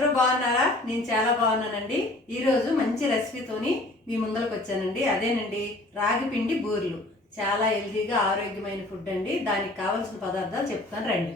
అందరూ బాగున్నారా? నేను చాలా బాగున్నానండి. ఈరోజు మంచి రెసిపీతోని మీ ముందరకు వచ్చానండి. అదేనండి రాగి పిండి బూరెలు. చాలా హెల్తీగా ఆరోగ్యమైన ఫుడ్ అండి. దానికి కావలసిన పదార్థాలు చెప్తాను రండి.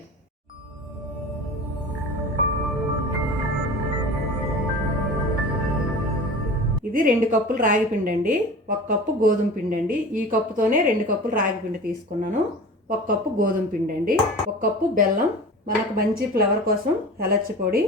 ఇది రెండు కప్పులు రాగి పిండి అండి. ఒక కప్పు గోధుమ పిండి అండి. ఈ కప్పుతోనే రెండు కప్పులు రాగి పిండి తీసుకున్నాను. ఒక కప్పు గోధుమ పిండి అండి. ఒక కప్పు బెల్లం. మనకు మంచి ఫ్లేవర్ కోసం ఎలచ్చి పొడి.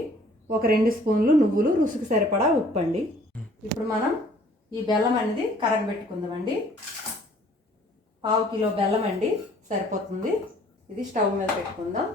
ఒక రెండు స్పూన్లు నువ్వులు రుసుకు సరిపడా ఉప్పు అండి ఇప్పుడు మనం ఈ బెల్లం అనేది కరగబెట్టుకుందామండి. పావు కిలో బెల్లం అండి సరిపోతుంది. ఇది స్టవ్ మీద పెట్టుకుందాం.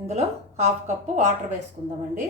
ఇందులో హాఫ్ కప్పు వాటర్ వేసుకుందామండి.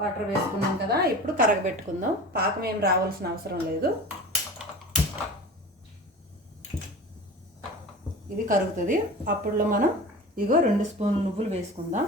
వాటర్ వేసుకున్నాం కదా ఇప్పుడు కరగబెట్టుకుందాం. పాకం ఏం రావాల్సిన అవసరం లేదు. ఇది కరుగుతుంది. అప్పుడులో మనం ఇగో రెండు స్పూన్లు నువ్వులు వేసుకుందాం.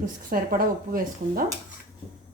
రుచికి సరిపడా ఉప్పు వేసుకుందాం.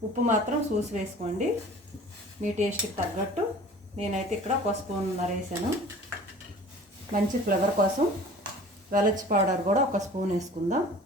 ఉప్పు మాత్రం చూసి వేసుకోండి. మీ టేస్ట్కి తగ్గట్టు నేనైతే ఇక్కడ ఒక స్పూన్ వేసాను. మంచి ఫ్లేవర్ కోసం వెలచి పౌడర్ కూడా ఒక స్పూన్ వేసుకుందాం.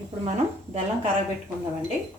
ఇప్పుడు మనం బెల్లం కరగబెట్టుకుందామండి.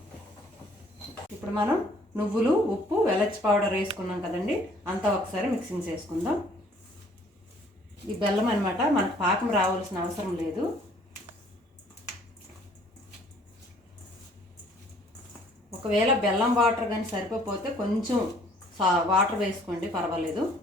ఇప్పుడు మనం నువ్వులు ఉప్పు వెలచి పౌడర్ వేసుకున్నాం కదండి. అంతా ఒకసారి మిక్సింగ్ చేసుకుందాం. ఈ బెల్లం అనమాట మనకు పాకం రావాల్సిన అవసరం లేదు. ఒకవేళ బెల్లం వాటర్ కానీ సరిపోతే కొంచెం వాటర్ వేసుకోండి పర్వాలేదు.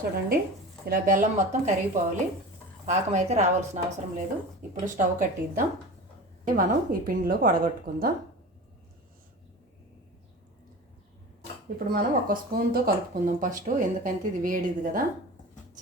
చూడండి ఇలా బెల్లం మొత్తం కరిగిపోవాలి. పాకం అయితే రావాల్సిన అవసరం లేదు. ఇప్పుడు స్టవ్ కట్టిద్దాం. మనం ఈ పిండిలోకి వడగట్టుకుందాం. ఇప్పుడు మనం ఒక స్పూన్తో కలుపుకుందాం ఫస్ట్. ఎందుకంటే ఇది వేడిది కదా.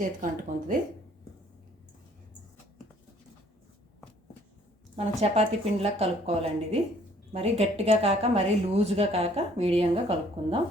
చేతికి అంటుకుంటుంది. మనం చపాతీ పిండిలా కలుపుకోవాలండి ఇది. మరి గట్టిగా కాక మరీ లూజ్గా కాక మీడియంగా కలుపుకుందాం.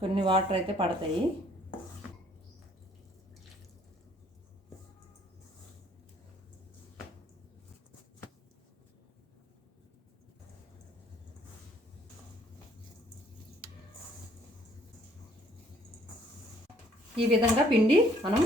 కొన్ని వాటర్ అయితే పడతాయి. ఈ విధంగా పిండి మనం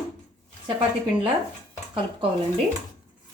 చపాతి పిండిలా కలుపుకోవాలండి.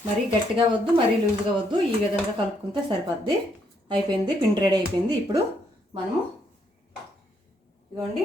మరి గట్టిగా వద్దు మరీ లూజ్గా వద్దు ఈ విధంగా కలుపుకుంటే సరిపోద్ది. అయిపోయింది పిండి రెడీ అయిపోయింది. ఇప్పుడు మనము ఇదిగోండి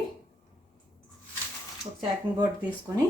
ఒక చాకింగ్ బోర్డు తీసుకొని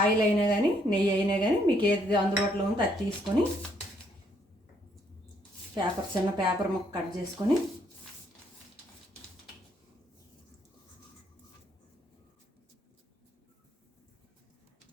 ఆయిల్ అయినా కానీ నెయ్యి అయినా కానీ మీకు ఏది అందుబాటులో ఉందో అది తీసుకొని పేపర్ చిన్న పేపర్ ముక్క కట్ చేసుకొని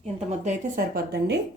ఇంత ముద్ద అయితే సరిపోద్దండి.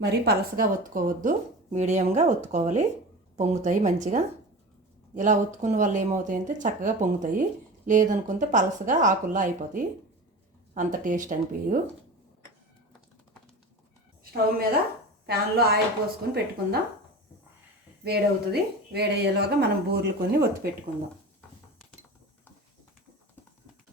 మరి పలసగా ఒత్తుకోవద్దు. మీడియంగా ఒత్తుకోవాలి. పొంగుతాయి మంచిగా. ఇలా ఒత్తుకున్న వల్ల ఏమవుతాయంటే చక్కగా పొంగుతాయి. లేదనుకుంటే పలసగా ఆకుల్లో అయిపోతాయి. అంత టేస్ట్ అనిపించు స్టవ్ మీద ప్యాన్లో ఆయిల్ పోసుకొని పెట్టుకుందాం. వేడవుతుంది. వేడయ్యేలోగా మనం బూర్లు కొన్ని ఒత్తి పెట్టుకుందాం.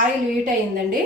ఆయిల్ హీట్ అయిందండి.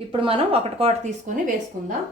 ఇప్పుడు మనం ఒకటి కోట తీసుకొని వేసుకుందాం.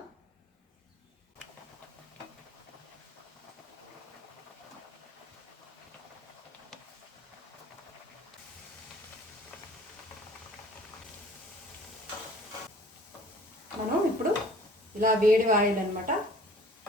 మనం ఇప్పుడు ఇలా వేడి ఆయిల్ అనమాట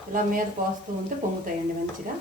ఇలా మీద పోస్తూ ఉంటే పొంగుతాయండి మంచిగా.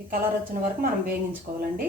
ఈ కలర్ వచ్చిన వరకు మనం వేయించుకోవాలండి.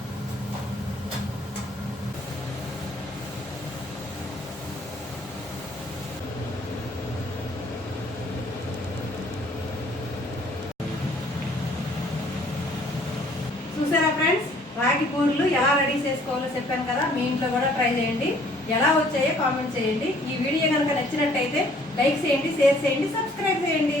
ఫ్రెండ్స్ రాగి పూర్లు ఎలా రెడీ చేసుకోవాలో చెప్పాను కదా మీ ఇంట్లో కూడా ట్రై చేయండి. ఎలా వచ్చాయో కామెంట్ చేయండి. ఈ వీడియో కనుక నచ్చినట్టయితే లైక్ చేయండి షేర్ చేయండి సబ్స్క్రైబ్ చేయండి.